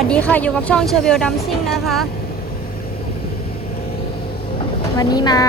วัสดีค่ะ อยู่กับช่องเชอร์เบลดัมซิ่งนะคะ วันนี้มา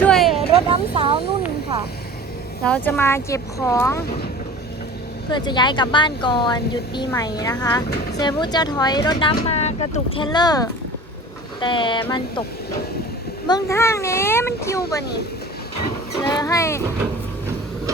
ช่วยรถน้ำสาวนุ่นค่ะ เราจะมาเก็บของ เพื่อจะย้ายกลับบ้านก่อนหยุดปีใหม่นะคะเซบุจะถอยรถน้ำมากระตุกเทเลอร์ แต่มันตกเบื้องทางเนี้มันคิวปะนี่เลยให้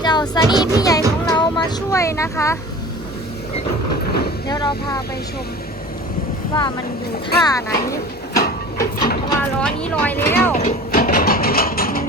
เจ้าซันนี่พี่ใหญ่ของเรามาช่วยนะคะ เราพาไปชม ว่ามันอยู่ท่าไหนว่าล้อนี้ลอยแล้ว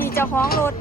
มีเจ้าของรถ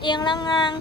เอียงลังงาง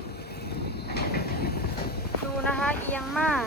ดูนะคะ เอียงมาก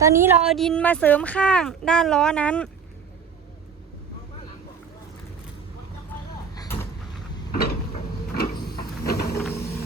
ตอนนี้เราเอาดินมาเสริมข้างด้านล้อนั้น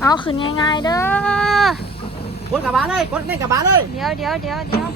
เอาขึ้นง่ายๆเด้อกดกระบะเลยกดในกระบะเลยเดี๋ยวเดี๋ยวเดี๋ยวเดี๋ยว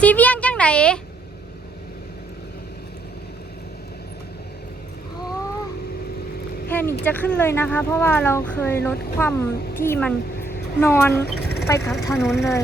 สีเวียงจังไหนโอ้แพนิกจะขึ้นเลยนะคะ เพราะว่าเราเคยลดความที่มันนอนไปกับถนนเลย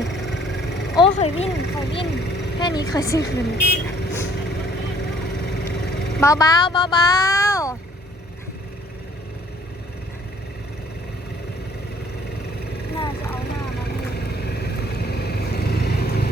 โอ้เคยวิ่งเคยวิ่งแค่นี้เคยสิ้นคืน เบาๆเบาๆน่าจะเอาหน้ามาดู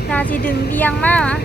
น่าจะดึงเบียงมากอะ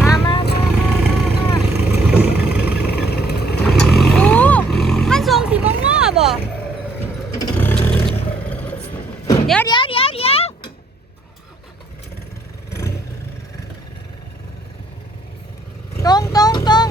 มามามามามามาโอ้มันทรงสีม่วงงอบ่ เดี๋ยวเดี๋ยวเดี๋ยวเดี๋ยวตรงตรงตรง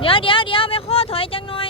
เดี๋ยวเดี๋ยวเดี๋ยวไปโค้ถอยจังหน่อย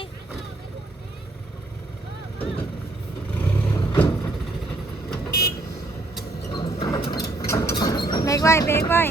เบรกไว้เบรกไว้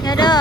เดี๋ยวเด้อ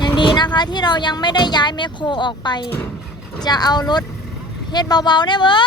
ยังดี นะคะที่เรายังไม่ได้ย้ายแมคโครออกไป จะเอารถเฮ็ดเบาๆได้เว้อ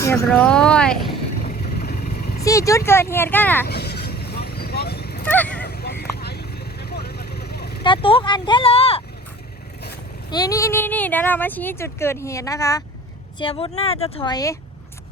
เรียบร้อยสี่จุดเกิดเหตุกันอะกระตุกอันเทเลอร์นี่นี่นี่นี่เดี๋ยวเรามาชี้จุดเกิดเหตุนะคะ เสียบุตรน่าจะถอย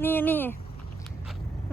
นี่นี่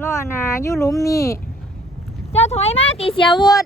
ล่อหนาอยู่หลุมนี่ เจ้าถอยมาตีเสียวุฒ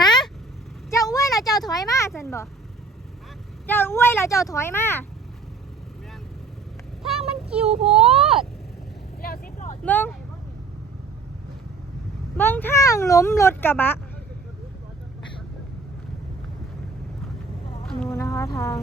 ฮะ เจ้าอ้วยแล้วเจ้าถอยมาสันบอกเจ้าอ้วยแล้วเจ้าถอยมาทางมันคิวโพดเบิ่งเบิ่งทางล้มรถกระบะดูนะคะทาง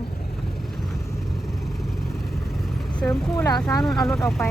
ริมคู่แล้วซ้างนุ่นเอารถออกไป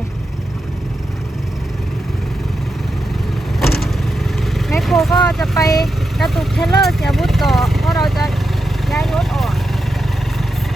แมคโครก็จะไปกระตุกเทเลอร์เสียบุตรต่อเพราะเราจะย้ายรถออก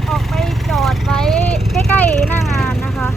ออกไปจอดไว้ใกล้ๆหน้างานนะคะ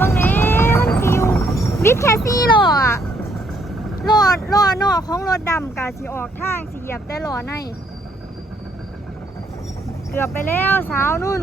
บางแน่มันฟิววิดแคสซี่หรออะ ล้อล้อนอกของรถดำกาสีออกทางสีเหยียบแต่ล้อใน เกือบไปแล้วสาวนุ่น